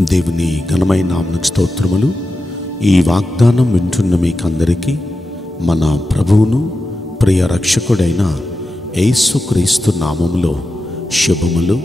దేవుని ఘనమైన నామకు స్తోత్రములు. ఈ వాగ్దానం వింటున్న మీకందరికీ మన ప్రభువును ప్రియ రక్షకుడైన యేసుక్రీస్తు నామములో శుభములు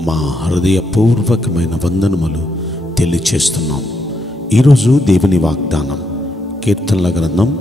మా హృదయపూర్వకమైన వందనములు తెలియచేస్తున్నాం. ఈరోజు దేవుని వాగ్దానం కీర్తనల గ్రంథం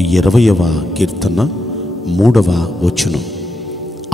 ఇరవయవ కీర్తన మూడవ వచనం.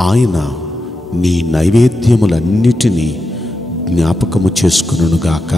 ఆయన నీ నైవేద్యములన్నిటినీ జ్ఞాపకము చేసుకునుగాక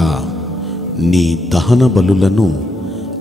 నీ దహన బలులను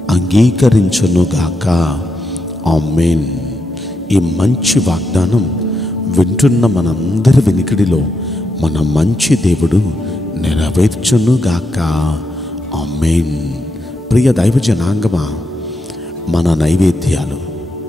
అంగీకరించునుగాక. ఆమెన్. ఈ మంచి వాగ్దానం వింటున్న మనందరి వెనుకడిలో మన మంచి దేవుడు నెరవేర్చునుగాక. ఆమెన్. ప్రియ దైవ జనాంగమా మన నైవేద్యాలు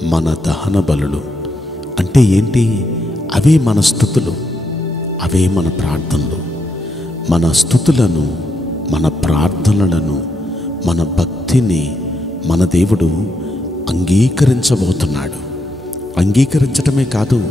మన దహన బలులు అంటే ఏంటి? అవే మన స్థుతులు అవే మన ప్రార్థనలు. మన స్థుతులను మన ప్రార్థనలను మన భక్తిని మన దేవుడు అంగీకరించబోతున్నాడు. అంగీకరించటమే కాదు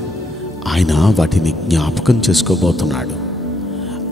ఆయన వాటిని జ్ఞాపకం చేసుకోబోతున్నాడు.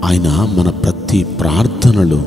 ఆయన మన ప్రతి ప్రార్థనలు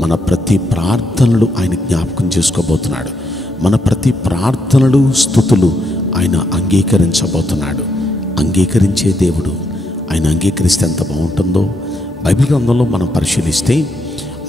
మన ప్రతి ప్రార్థనలు ఆయన జ్ఞాపకం చేసుకోబోతున్నాడు. మన ప్రతి ప్రార్థనలు స్థుతులు ఆయన అంగీకరించబోతున్నాడు. అంగీకరించే దేవుడు ఆయన అంగీకరిస్తే ఎంత బాగుంటుందో బైబిల్ గ్రంథంలో మనం పరిశీలిస్తే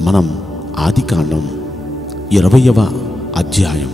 మనం ఆది కాండం ఇరవయవ అధ్యాయం.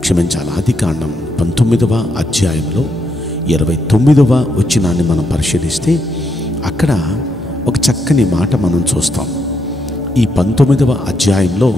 క్షమించాలి ఆది కాండం పంతొమ్మిదవ అధ్యాయంలో ఇరవై తొమ్మిదవ వచ్చినాన్ని మనం పరిశీలిస్తే అక్కడ ఒక చక్కని మాట మనం చూస్తాం. ఈ పంతొమ్మిదవ అధ్యాయంలో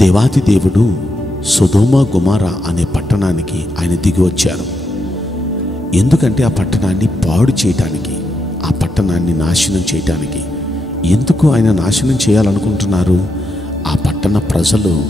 దేవాది దేవుడు సుధోమ గుమార అనే పట్టణానికి ఆయన దిగి వచ్చారు. ఎందుకంటే ఆ పట్టణాన్ని పాడు చేయటానికి ఆ పట్టణాన్ని నాశనం చేయటానికి ఎందుకు ఆయన నాశనం చేయాలనుకుంటున్నారు? ఆ పట్టణ ప్రజలు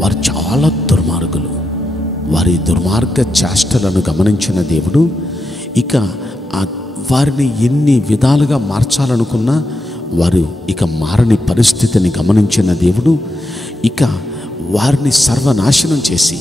వారు చాలా దుర్మార్గులు. వారి దుర్మార్గ చేష్టలను గమనించిన దేవుడు ఇక ఆ వారిని ఎన్ని విధాలుగా మార్చాలనుకున్నా వారు ఇక మారని పరిస్థితిని గమనించిన దేవుడు ఇక వారిని సర్వనాశనం చేసి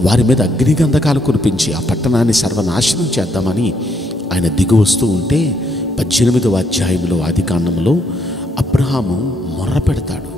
వారి మీద అగ్నిగంధకాలు కురిపించి ఆ పట్టణాన్ని సర్వనాశనం చేద్దామని ఆయన దిగి వస్తూ ఉంటే పద్దెనిమిదవ అధ్యాయంలో ఆది కాండంలో అబ్రహాము మొర్ర పెడతాడు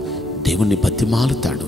దేవుణ్ణి బతిమాలుతాడు.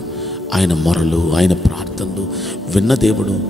ఆయన మొరలు ఆయన ప్రార్థనలు విన్న దేవుడు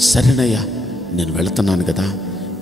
సరేనయ్యా నేను వెళుతున్నాను కదా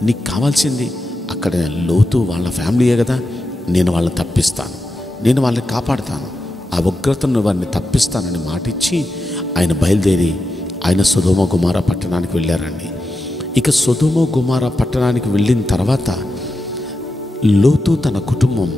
నీకు కావాల్సింది అక్కడ లోతు వాళ్ళ ఫ్యామిలీయే కదా నేను వాళ్ళని తప్పిస్తాను నేను వాళ్ళని కాపాడుతాను ఆ ఉగ్రతను వారిని తప్పిస్తానని మాటిచ్చి ఆయన బయలుదేరి ఆయన సుధోమ గుమార పట్టణానికి వెళ్ళారండి. ఇక సుధోమ గుమార పట్టణానికి వెళ్ళిన తర్వాత లోతు తన కుటుంబం.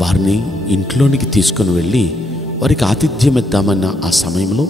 వారిని ఇంట్లోనికి తీసుకుని వెళ్ళి వారికి ఆతిథ్యం ఇద్దామన్న ఆ సమయంలో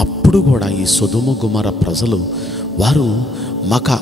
అప్పుడు కూడా ఈ సుధుమ గుమార ప్రజలు వారు మాకు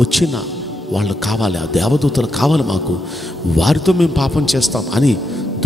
వచ్చిన వాళ్ళు కావాలి ఆ దేవదూతలు కావాలి మాకు వారితో మేము పాపం చేస్తాం అని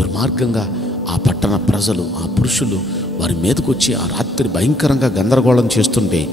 దుర్మార్గంగా ఆ పట్టణ ప్రజలు ఆ పురుషులు వారి మీదకు వచ్చి ఆ రాత్రి భయంకరంగా గందరగోళం చేస్తుంటే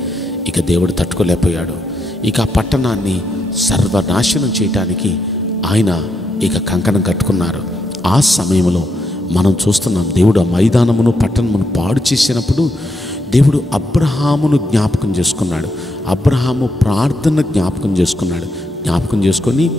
ఇక దేవుడు తట్టుకోలేకపోయాడు. ఇక ఆ పట్టణాన్ని సర్వనాశనం చేయటానికి ఆయన ఇక కంకణం కట్టుకున్నారు. ఆ సమయంలో మనం చూస్తున్నాం దేవుడు ఆ మైదానమును పట్టణమును పాడు చేసినప్పుడు దేవుడు అబ్రహామును జ్ఞాపకం చేసుకున్నాడు. అబ్రహాము ప్రార్థన జ్ఞాపకం చేసుకున్నాడు. జ్ఞాపకం చేసుకొని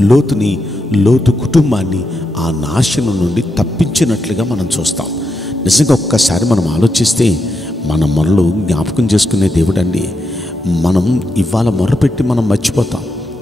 లోతుని లోతు కుటుంబాన్ని ఆ నాశనం నుండి తప్పించినట్లుగా మనం చూస్తాం. నిజంగా ఒక్కసారి మనం ఆలోచిస్తే మన మొరలు జ్ఞాపకం చేసుకునే దేవుడండి. మనం ఇవాళ మొరపెట్టి మనం మర్చిపోతాం.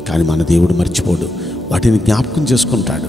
కానీ మన దేవుడు మర్చిపోడు. వాటిని జ్ఞాపకం చేసుకుంటాడు.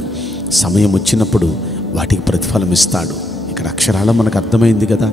సమయం వచ్చినప్పుడు వాటికి ప్రతిఫలం ఇస్తాడు. ఇక్కడ అక్షరాల మనకు అర్థమైంది కదా?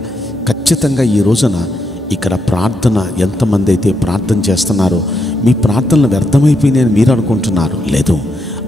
ఖచ్చితంగా ఈ రోజున ఇక్కడ ప్రార్థన ఎంతమంది అయితే ప్రార్థన చేస్తున్నారో మీ ప్రార్థనలు వ్యర్థమైపోయినాయని మీరు అనుకుంటున్నారు. లేదు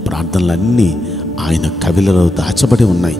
ప్రార్థనలన్నీ ఆయన కవిలలో దాచబడి ఉన్నాయి.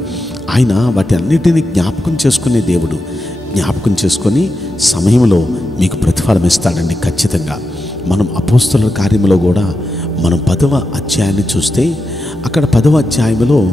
ఆయన వాటి అన్నిటినీ జ్ఞాపకం చేసుకునే దేవుడు. జ్ఞాపకం చేసుకొని సమయంలో మీకు ప్రతిఫలం ఇస్తాడండి ఖచ్చితంగా. మనం అపోస్తుల కార్యంలో కూడా మనం పదవ అధ్యాయాన్ని చూస్తే అక్కడ పదవ అధ్యాయంలో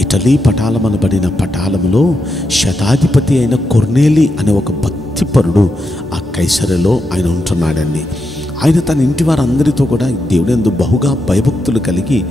ఇటలీ పటాలమనబడిన పటాలములో శతాధిపతి అయిన కొర్నేలి అనే ఒక భక్తిపరుడు ఆ కైసరలో ఆయన ఉంటున్నాడండి. ఆయన తన ఇంటి వారందరితో కూడా దేవుడెందు బహుగా భయభక్తులు కలిగి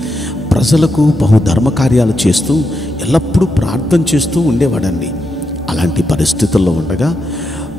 ప్రజలకు బహు ధర్మకార్యాలు చేస్తూ ఎల్లప్పుడూ ప్రార్థన చేస్తూ ఉండేవాడండి. అలాంటి పరిస్థితుల్లో ఉండగా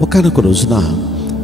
ఒకనొక రోజున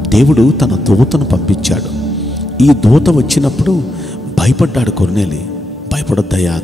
దేవుడు తన దూతను పంపించాడు. ఈ దూత వచ్చినప్పుడు భయపడ్డాడు కొన్నేలి భయపడొద్దయ్యా.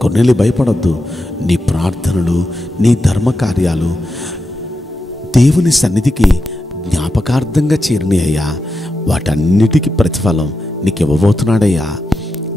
కొన్నేలి భయపడొద్దు. నీ ప్రార్థనలు నీ ధర్మ కార్యాలు దేవుని సన్నిధికి జ్ఞాపకార్థంగా చేరినయ్యా వాటన్నిటికీ ప్రతిఫలం నీకు ఇవ్వబోతున్నాడయ్యా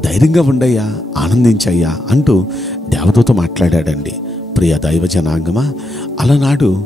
ధైర్యంగా ఉండయ్యా. ఆనందించయ్యా అంటూ దేవదూత మాట్లాడాడండి. ప్రియ దైవ జనాంగమా అలనాడు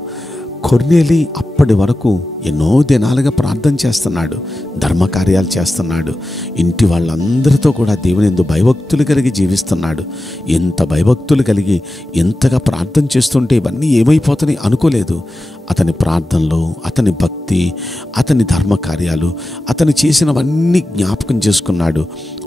కొర్నేలి అప్పటి వరకు ఎన్నో దినాలుగా ప్రార్థన చేస్తున్నాడు ధర్మకార్యాలు చేస్తున్నాడు. ఇంటి వాళ్ళందరితో కూడా దేవుని ఎందు భయభక్తులు కలిగి జీవిస్తున్నాడు. ఎంత భయభక్తులు కలిగి ఎంతగా ప్రార్థన చేస్తుంటే ఇవన్నీ ఏమైపోతాయి అనుకోలేదు. అతని ప్రార్థనలో అతని భక్తి అతని ధర్మకార్యాలు అతను చేసినవన్నీ జ్ఞాపకం చేసుకున్నాడు.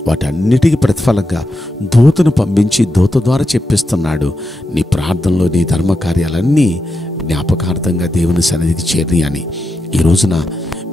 వాటన్నిటికీ ప్రతిఫలంగా దూతను పంపించి దూత ద్వారా చెప్పిస్తున్నాడు. నీ ప్రార్థనలో నీ ధర్మకార్యాలన్నీ జ్ఞాపకార్థంగా దేవుని సన్నిధికి చేరి అని. ఈ రోజున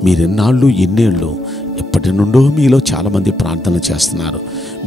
మీరెన్నాళ్ళు ఎన్నేళ్ళు ఎప్పటి నుండో మీలో చాలామంది ప్రార్థన చేస్తున్నారు.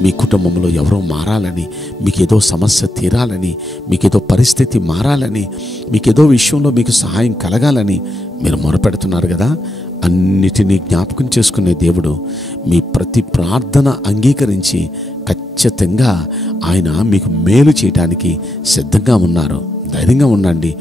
మీ కుటుంబంలో ఎవరో మారాలని మీకు ఏదో సమస్య తీరాలని మీకు ఏదో పరిస్థితి మారాలని మీకు ఏదో విషయంలో మీకు సహాయం కలగాలని మీరు మొరపెడుతున్నారు కదా? అన్నిటినీ జ్ఞాపకం చేసుకునే దేవుడు మీ ప్రతి ప్రార్థన అంగీకరించి ఖచ్చితంగా ఆయన మీకు మేలు చేయటానికి సిద్ధంగా ఉన్నారు. ధైర్యంగా ఉండండి.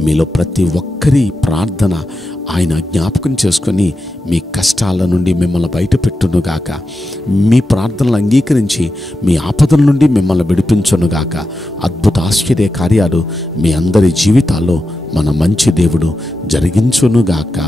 మీలో ప్రతి ఒక్కరి ప్రార్థన ఆయన జ్ఞాపకం చేసుకొని మీ కష్టాల నుండి మిమ్మల్ని బయటపెట్టునుగాక. మీ ప్రార్థనలు అంగీకరించి మీ ఆపదల నుండి మిమ్మల్ని విడిపించునుగాక. అద్భుత ఆశ్చర్య కార్యాలు మీ అందరి జీవితాల్లో మన మంచి దేవుడు జరిగించునుగాక.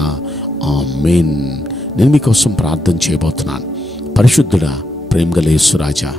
ఆ మెయిన్ నేను మీకోసం ప్రార్థన చేయబోతున్నాను. పరిశుద్ధుడా ప్రేమగలేశ్వరాజా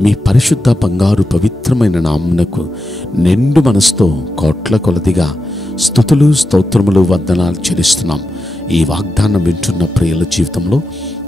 మీ పరిశుద్ధ బంగారు పవిత్రమైన నామునకు నిండు మనసుతో కోట్ల కొలదిగా స్థుతులు స్తోత్రములు వందనాలు చెల్లిస్తున్నాం. ఈ వాగ్దానం వింటున్న ప్రియుల జీవితంలో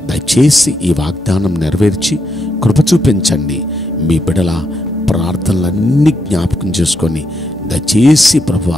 దయచేసి ఈ వాగ్దానం నెరవేర్చి కృప చూపించండి. మీ బిడల ప్రార్థనలన్నీ జ్ఞాపకం చేసుకొని దయచేసి ప్రభు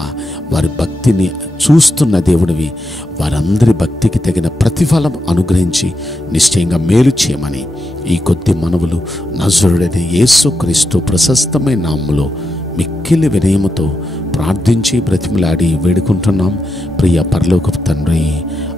వారి భక్తిని చూస్తున్న దేవుడివి వారందరి భక్తికి తగిన ప్రతిఫలం అనుగ్రహించి నిశ్చయంగా మేలు చేయమని ఈ కొద్ది మనవులు నజరుడైన యేసు క్రీస్తు ప్రశస్తమైన నామములో మిక్కిలి వినయముతో ప్రార్థించి బ్రతిమలాడి వేడుకుంటున్నాం. ప్రియ పరలోకపు తండ్రి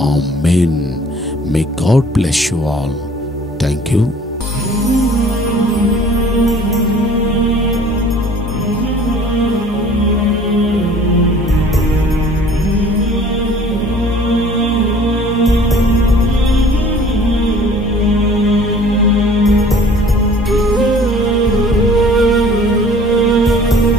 amen may God bless you all thank you